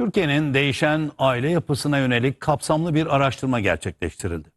Türkiye'nin değişen aile yapısına yönelik kapsamlı bir araştırma gerçekleştirildi.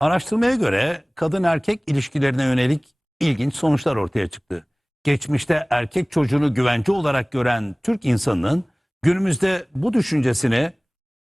Araştırmaya göre kadın erkek ilişkilerine yönelik ilginç sonuçlar ortaya çıktı. Geçmişte erkek çocuğunu güvence olarak gören Türk insanının günümüzde bu düşüncesini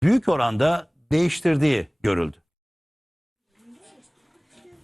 büyük oranda değiştirdiği görüldü.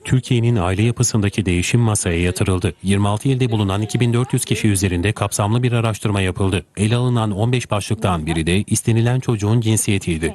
Türkiye'nin aile yapısındaki değişim masaya yatırıldı. 26 ilde bulunan 2400 kişi üzerinde kapsamlı bir araştırma yapıldı. Ele alınan 15 başlıktan biri de istenilen çocuğun cinsiyetiydi.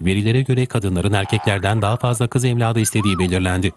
Verilere göre kadınların erkeklerden daha fazla kız evladı istediği belirlendi.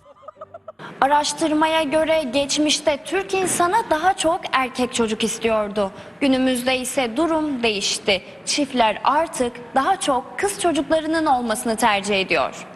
Araştırmaya göre geçmişte Türk insanı daha çok erkek çocuk istiyordu. Günümüzde ise durum değişti. Çiftler artık daha çok kız çocuklarının olmasını tercih ediyor.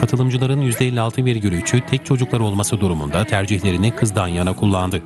Katılımcıların %56,3'ü tek çocuklar olması durumunda tercihlerini kızdan yana kullandı.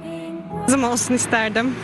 Kızım olsun isterdim.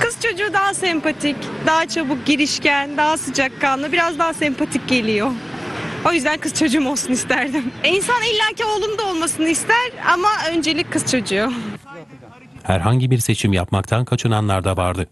Kız çocuğu daha sempatik, daha çabuk girişken, daha sıcakkanlı, biraz daha sempatik geliyor. O yüzden kız çocuğum olsun isterdim. İnsan illaki oğlum da olmasını ister ama öncelik kız çocuğu. Herhangi bir seçim yapmaktan kaçınanlar da vardı.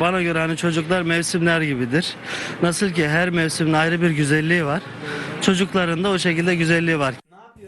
Bana göre hani çocuklar mevsimler gibidir. Nasıl ki her mevsimin ayrı bir güzelliği var. Çocukların da o şekilde güzelliği var.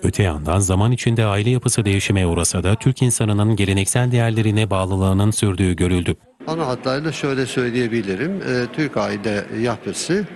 Öte yandan zaman içinde aile yapısı değişime uğrasa da Türk insanının geleneksel değerlerine bağlılığının sürdüğü görüldü. Ana hatlarıyla şöyle söyleyebilirim. Ee, Türk aile yapısı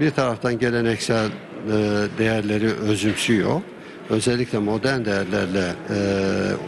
bir taraftan geleneksel e, değerleri özümsüyor. Özellikle modern değerlerle e,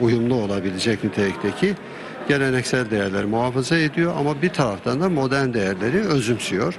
uyumlu olabilecek nitelikteki geleneksel değerleri muhafaza ediyor ama bir taraftan da modern değerleri özümsüyor.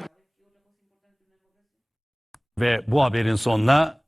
Ve bu haberin sonuna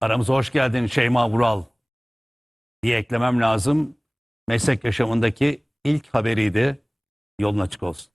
aramıza hoş geldin Şeyma Vural diye eklemem lazım. Meslek yaşamındaki ilk haberiydi. Yolun açık olsun.